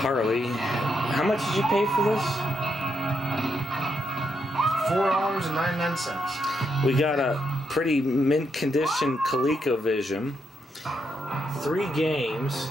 Harley, how much did you pay for this? Four dollars and ninety nine cents. We got a pretty mint condition ColecoVision. Three games.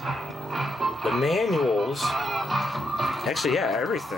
The manuals. Actually, yeah, everything.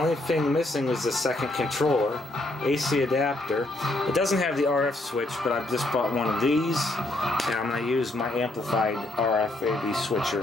Only thing missing was the second controller, AC adapter. It doesn't have the RF switch, but I just bought one of these, and I'm gonna use my amplified RF AV switcher.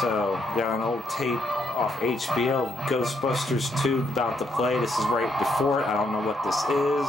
So, got an old tape off HBO, Ghostbusters 2 about to play. This is right before it. I don't know what this is.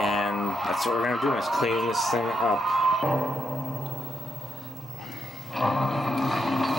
And that's what we're gonna do, is clean this thing up.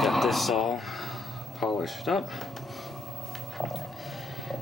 Got this all polished up.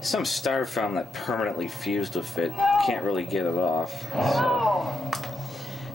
Some styrofoam that permanently fused with it. Can't really get it off. So.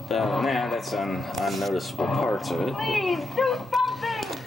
But other than that, that's un unnoticeable parts of it. Please do something!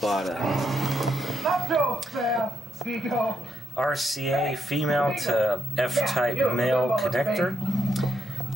But uh, Not so fast, Vigo. RCA female to F-type male connector.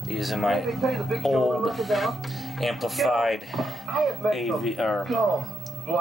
Using my old amplified AV or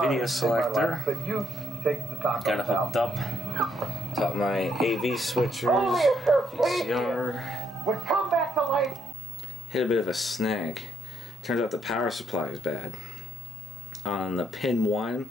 video selector. Take the top Got it hooked up. Got my AV switchers, VCR. Would come back to life. Hit a bit of a snag. Turns out the power supply is bad. On the pin 1,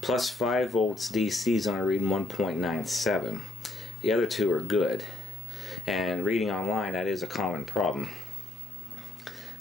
plus 5 volts DC is only reading 1.97. The other two are good. And reading online, that is a common problem.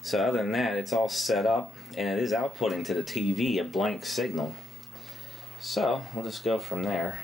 So other than that, it's all set up and it is outputting to the TV a blank signal. So we'll just go from there.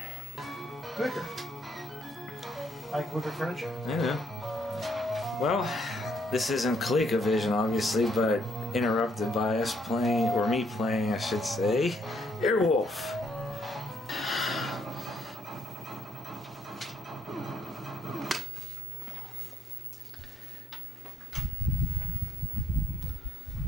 Wicker. Like wicker furniture. Yeah. Well, this isn't ColecoVision, obviously, but interrupted by us playing, or me playing, I should say, Airwolf.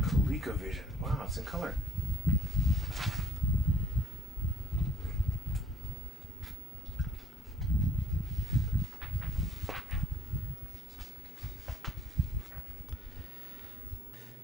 ColecoVision. Wow, it's in color.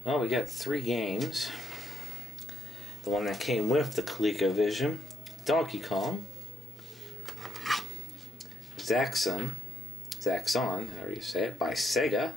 Well, we got three games. The one that came with the ColecoVision, Donkey Kong, Zaxxon, Zaxxon, however you say it, by Sega,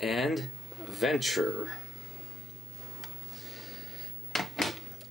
and Venture.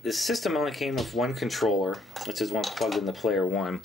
The system only came with one controller, which is one plugged into player one.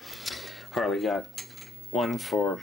Harley got one for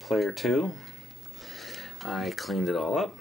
player two. I cleaned it all up.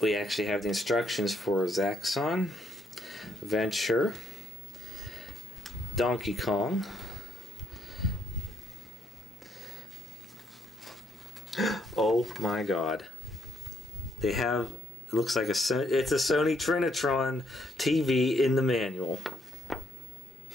we actually have the instructions for Zaxxon, Venture, Donkey Kong. Oh my god. They have it looks like a it's a Sony Trinitron TV in the manual.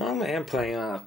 Well, I am playing on a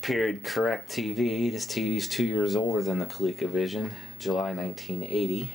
period correct TV. This TV is two years older than the ColecoVision, July 1980.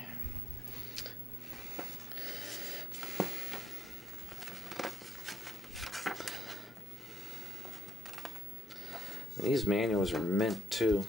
These manuals are mint too.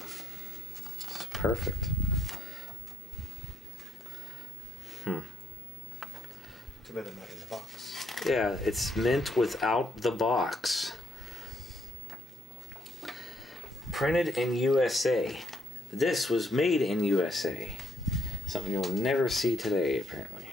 It's perfect. Hmm. Too bad they're not in the box. Yeah, it's mint without the box. Printed in USA. This was made in USA. Something you'll never see today, apparently.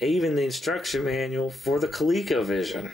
Even the instruction manual for the ColecoVision.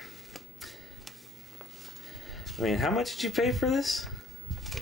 I mean, how much did you pay for this?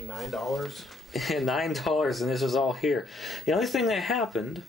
Nine dollars. nine dollars, and this was all here. The only thing that happened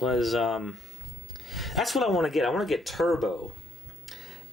was um, that's what I want to get. I want to get turbo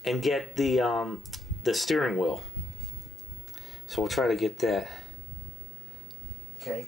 and get the um, the steering wheel. So we'll try to get that. Okay.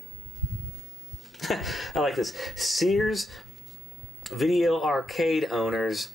I like this. Sears Video Arcade owners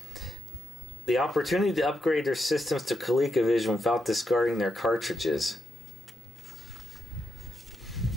the opportunity to upgrade their systems to ColecoVision without discarding their cartridges.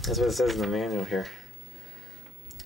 That's what it says in the manual here.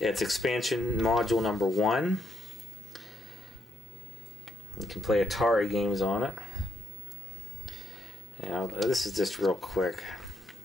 It's expansion module number one. You can play Atari games on it. Now, this is just real quick.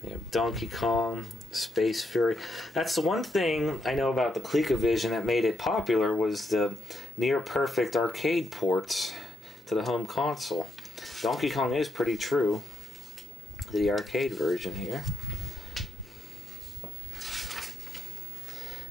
You have Donkey Kong, Space Fury. That's the one thing I know about the ColecoVision that made it popular was the near perfect arcade ports to the home console. Donkey Kong is pretty true to the arcade version here.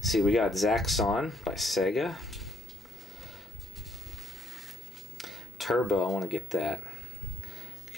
See, we got Zaxxon by Sega. Turbo, I want to get that.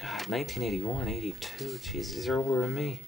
God, 1981, 82. Jesus, they're older than me.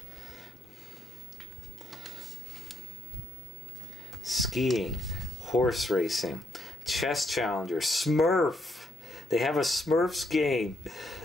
Skiing, horse racing, chess challenger, Smurf. They have a Smurfs game.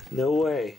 No way.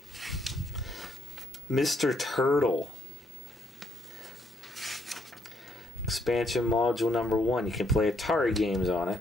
Mr. Turtle. Expansion module number one. You can play Atari games on it.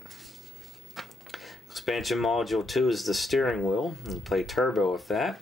Expansion module two is the steering wheel. You can play turbo with that.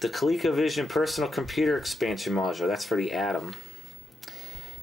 The ColecoVision personal computer expansion module. That's for the Adam.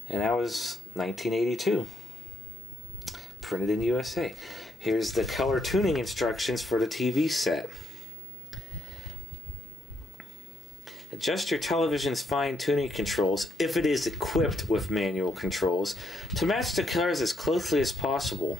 And that was 1982. Printed in USA. Here's the color tuning instructions for the TV set. Adjust your television's fine tuning controls, if it is equipped with manual controls, to match the colors as closely as possible.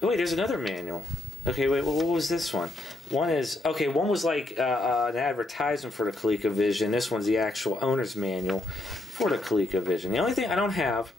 Oh, wait, there's another manual. Okay, wait, what was this one? One is okay. One was like uh, uh, an advertisement for the ColecoVision. This one's the actual owner's manual for the ColecoVision. The only thing I don't have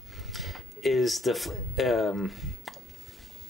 is the um,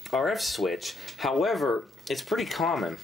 RF switch. However, it's pretty common.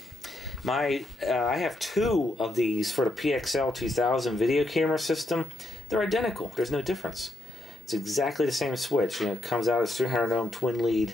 My uh, I have two of these for the PXL 2000 video camera system. They're identical. There's no difference. It's exactly the same switch. You know, it comes out as 300 ohm twin lead,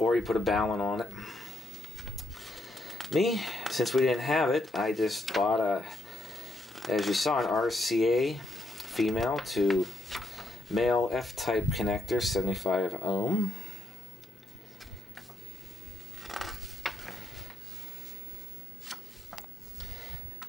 or you put a balun on it. Me, since we didn't have it, I just bought a, as you saw, an RCA female to male F-type connector, 75 ohm.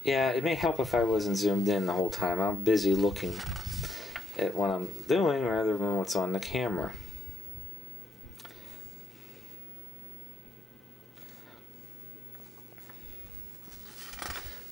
Yeah, it may help if I wasn't zoomed in the whole time. I'm busy looking at what I'm doing rather than what's on the camera.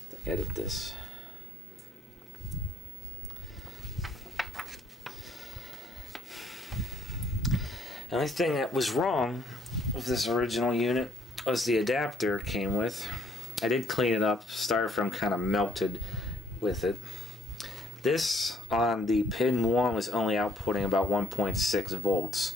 To edit this. The only thing that was wrong with this original unit was the adapter came with. I did clean it up. Styrofoam kind of melted with it. This on the pin 1 was only outputting about 1.6 volts.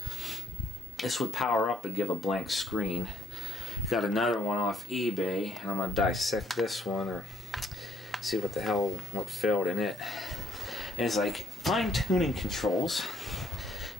This would power up and give a blank screen. Got another one off eBay, and I'm going to dissect this one or see what the hell what failed in it. And it's like fine tuning controls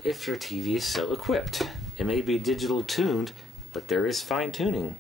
if your TV is so equipped. It may be digital tuned, but there is fine tuning.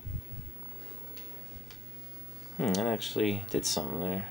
Hmm, that actually did something there.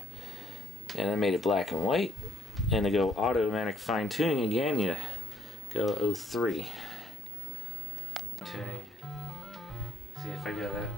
And I made it black and white. And to go automatic fine tuning again, you go 03. Tuning. See if I go that.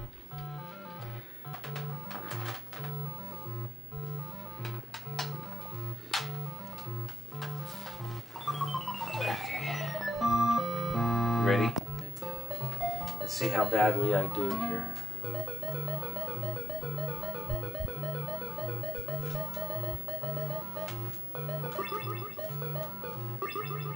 See how badly I do here.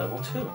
level 2.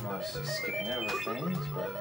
I'm obviously skipping over things, but...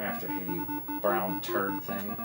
After he brown turd thing.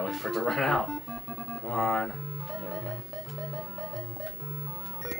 Yeah, wait for it to run out. Come on. There we go.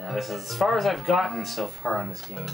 Now this is as far as I've gotten so far on this game.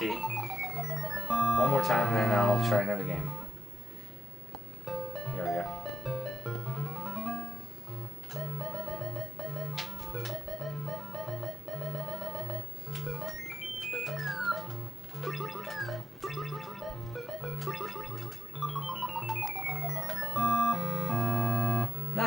See? One more time, and then I'll try another game.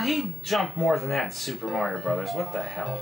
He jumped more than that in Super Mario Brothers. What the hell?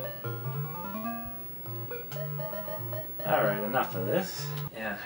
Alright, enough of this. Yeah,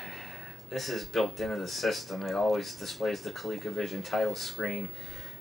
this is built into the system. It always displays the ColecoVision title screen,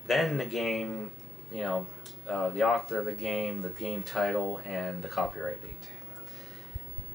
then the game, you know, uh, the author of the game, the game title, and the copyright date.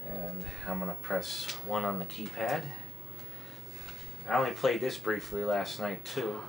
And I'm going to press 1 on the keypad. I only played this briefly last night, too.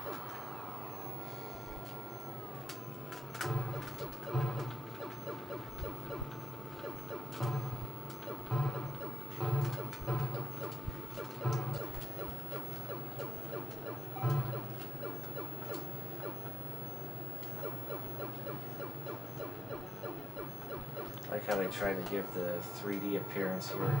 Like how they try to give the 3D appearance here.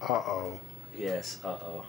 Uh oh. Yes, uh oh.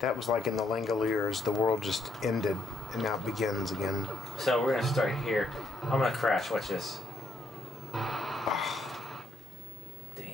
That was like in the Langoliers. The world just ended and now it begins again. So we're gonna start here. I'm gonna crash. Watch this. Damn.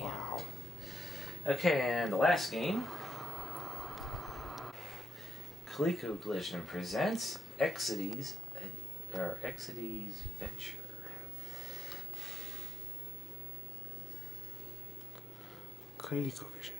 Wow. Okay, and the last game. ColecoVision presents Exidy's or Exidy's Venture. ColecoVision.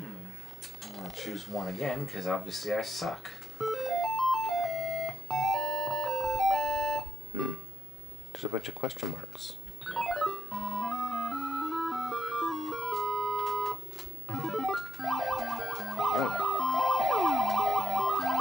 I'm gonna choose one again because obviously I suck. Hmm. There's a bunch of question marks. Oh.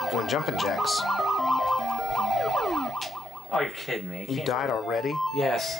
I'm doing jumping jacks. Oh, you're kidding me. You died already? Yes.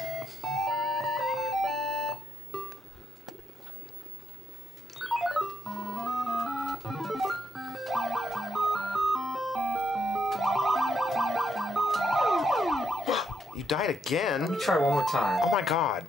You died again? Let me try one more time. Oh my god.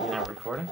You're not recording?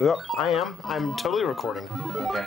Yep, I am. I'm totally recording. Okay.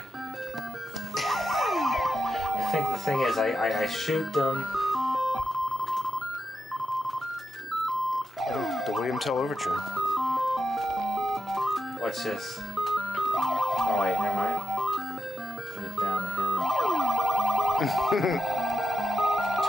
The thing is, I, I, I shoot them. Oh, the William Tell Overture. What's this? Oh, wait, never mind. Put it down the hill.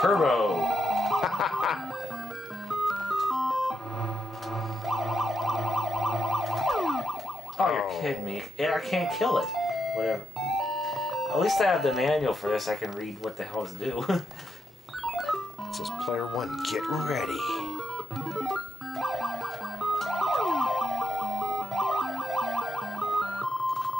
Turbo! Oh, you're Oh. kidding me. Yeah, I can't kill it. Whatever. At least I have the manual for this. I can read what the hell to do. It says player one, get ready.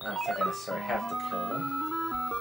I don't think I necessarily have to kill them.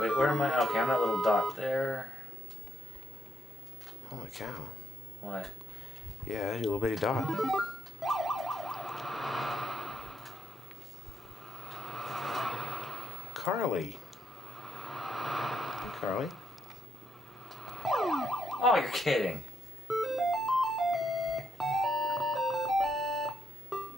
Wait, where am I? Okay, I'm that little dot there. Holy cow. What? Yeah, your little bitty dot. Carly. Hey, Carly. Oh, you're kidding.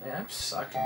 Man, I'm sucking.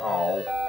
Oh.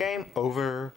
Game over.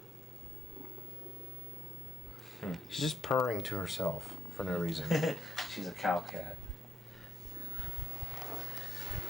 Hmm. She's just purring to herself for no reason. She's a cow cat.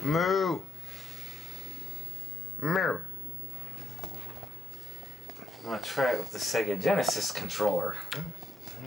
Moo. Moo. I'm gonna try it with the Sega Genesis controller. There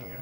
you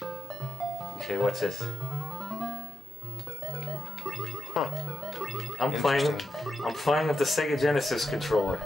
go. Okay, what's this? Huh. I'm playing. I'm playing with the Sega Genesis controller.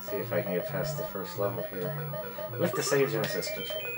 See if I can get past the first level here with the Sega Genesis controller.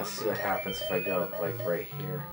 To see what happens if I go like right here.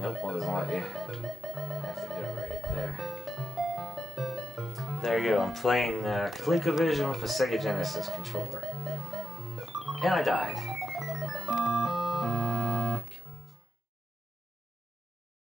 Nope, well doesn't let you. I have to go right there. There you go. I'm playing uh, ColecoVision with a Sega Genesis controller, and I died.